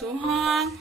Doğan.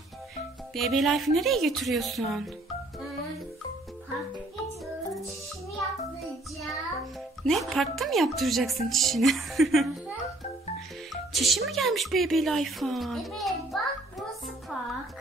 Baby Life'ı nereye götürüyorsun? Ne? Parkta mı yaptıracaksın çişini? Çişi mi gelmiş Baby Life'a? Evet bak burası park.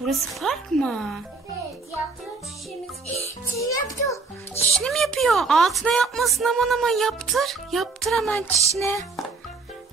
Burası park mı? Evet yaptırıyor çişimizi. Çişi yapıyor. Çişini mi yapıyor? Altına yapmasın aman aman yaptır. Yaptır hemen çişine.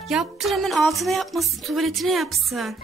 Yaptır hemen altına yapmasın tuvaletine yapsın.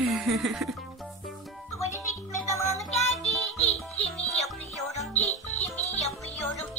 Tuvalete gitme zamanı geldi. Çişimi yapıyorum. Çişimi yapıyorum.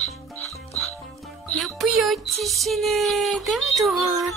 Yapıyor çişini. Değil mi Doğan?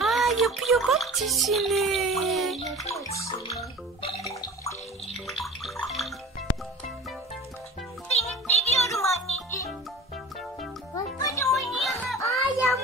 Aa, yapıyor bak çişini. Yapıyor çişini.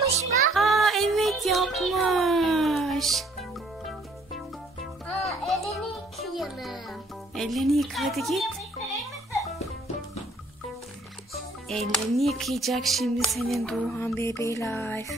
Aa yanlış mı? Aa evet yapmış. Aa elini yıkayalım. Ellerini yıka hadi git. Ellerini yıkayacak şimdi senin Doğan Baby Life.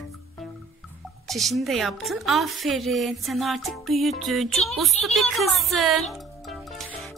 Çişini de yaptın. Aferin. Sen artık büyüdün. Çok uslu bir kızsın.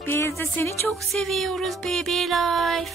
Biz de seni çok seviyoruz Baby Life.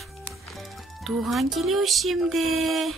Doğan geliyor şimdi.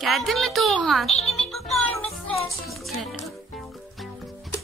Geldi mi Doğan? Elimi tutar mısın?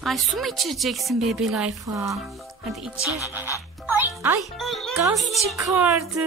Ay su mu içireceksin Baby Life'a? Hadi içir. Ay, Ay gaz çıkardı.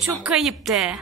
Çok kayıp de.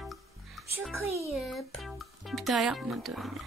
Şu kayıp. Bir daha yapmadı öyle.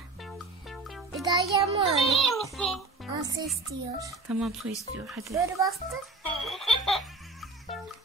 Bir daha yapma öyle. misin? Nasıl istiyor? Tamam su istiyor hadi. Böyle bastır.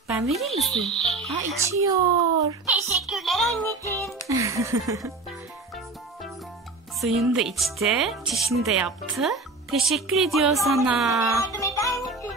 Ben vereyim mi suyu? Aa içiyor. Teşekkürler anneciğim. Suyunu da içti. Çişini de yaptı. Teşekkür ediyor sana. Yardım eder misin?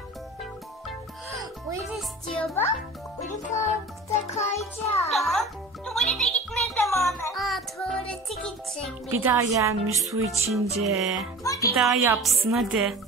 Oyun istiyor bak. Oyun parkta kayacak. Tamam. Tuvalete gitme zamanı. Aa tuvalete gidecek. Bir daha gelmiş su içince. Bir daha yapsın hadi.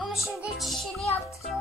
Ama şimdi çişini yaptırıyor.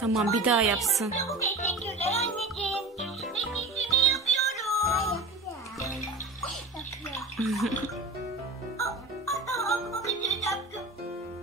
Tamam bir daha yapsın. Teşekkürler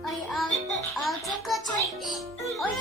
Ay al, altın kaçırdı. Ay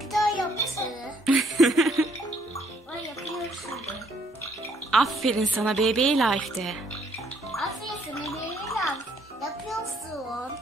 bir daha yapsın. Ay yapıyor şimdi. Aferin sana bebeği life'de. Aferin sana bebeği laf. Yapıyorsun.